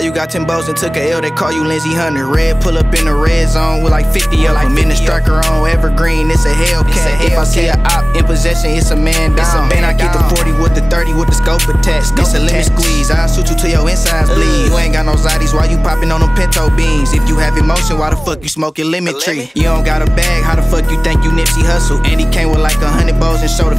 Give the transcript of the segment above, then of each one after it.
you got 10 bows and took a L, they call you Lindsey Hunter. Red pull up in the red zone with like 50 of them. In the striker on Evergreen, it's a Hellcat. If I see a op in possession, it's a man down. Man, I get the 40 with the 30 with the scope attached. This a limit squeeze, I'll shoot you till your insides bleed. You ain't got no zaddies, why you popping on them pinto beans? If you have emotion, why the fuck you smoking limit tree? You don't got a bag, how the fuck you think you Nipsey Hussle? And he came with like a hundred bows and showed a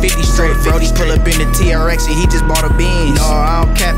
50 straight. Brody pull up in the TRX and he just bought a Benz. No, I don't cap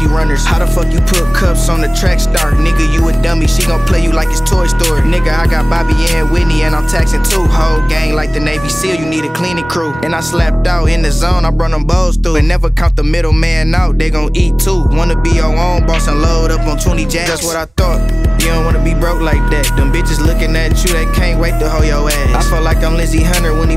Gucci runners. How the fuck you put cups on the track star? Nigga, you a dummy, she gon' play you like it's Toy Story. Nigga, I got Bobby and Whitney and I'm taxing two. Whole gang like the Navy SEAL, you need a cleaning crew. And I slapped out in the zone, I brought them bows through. And never count the middleman out, they gon' eat too. Wanna be your own boss and load up on 20 jacks. That's what I thought. You don't wanna be broke like that. Them bitches looking at you, they can't wait to hold your ass. I feel like I'm Lindsey Hunter when he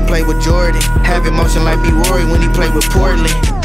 played with Jordan. Have emotion like B. Roy when he played with Portland.